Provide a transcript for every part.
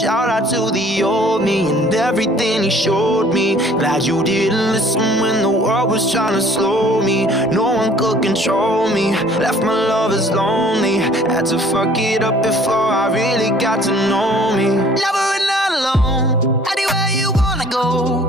Shout out to the old me and everything he showed me. Glad you didn't listen when the world was trying to slow me. No one could control me. Left my lovers lonely. Had to fuck it up before I really got to know me. Never and not alone. Anywhere you wanna go.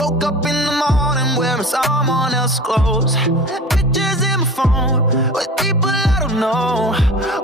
Woke up in the morning wearing someone else's clothes. Pictures in my phone with people I don't know.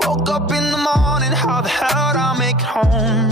Woke up in the morning, how the hell did I make it home?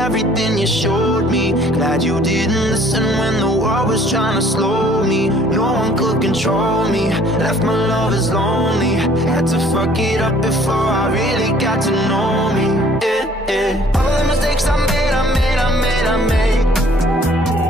Everything you showed me. Glad you didn't listen when the world was trying to slow me. No one could control me. Left my lovers lonely. Had to fuck it up before I really got to know me. Eh, eh. All the mistakes I made, I made, I made, I made.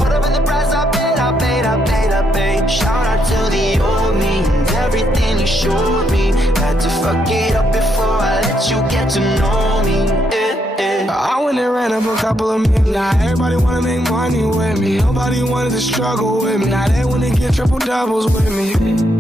Whatever the price I paid, I paid, I paid, I paid. Shout out to the old me and everything you showed me. Had to fuck it up before I let you get to know me. A couple of million. Now everybody wanna make money with me. Nobody wanted to struggle with me. Now they wanna get triple doubles with me.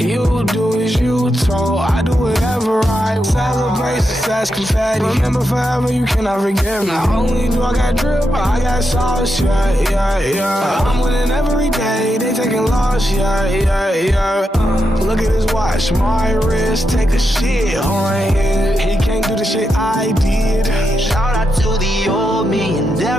You do as you told. I do whatever I want. Celebrate success, confetti. Remember forever, you cannot forget me. Not only do I got drip, I got sauce. Yeah, yeah, yeah. I'm winning every day. They taking loss. Yeah, yeah, yeah. Look at his watch, my wrist. Take a shit on his. He can't do the shit I did.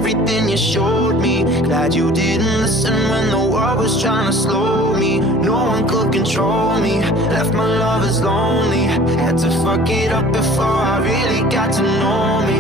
Everything you showed me. Glad you didn't listen when the world was trying to slow me. No one could control me. Left my lovers lonely. Had to fuck it up before I really got to know me.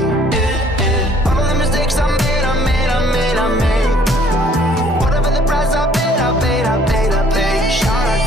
All the mistakes I made, I made, I made, I made. Whatever the price I paid, I paid, I paid, I paid.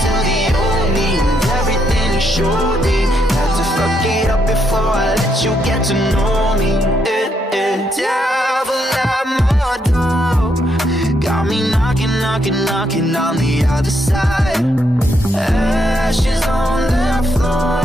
To the and everything you showed me. Had to fuck it up before I let you get to know me. Knocking, knocking, on the other side. Ashes on the floor.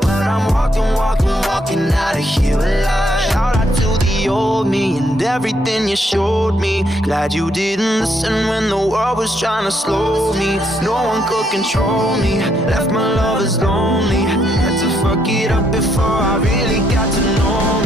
But I'm walking, walking, walking out of here alive. Shout out to the old me and everything you showed me. Glad you didn't listen when the world was trying to slow me. No one could control me. Left my lovers lonely. Had to fuck it up before I really got to know.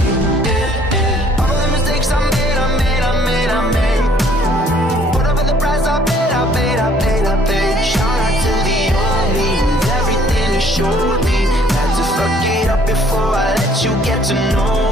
to know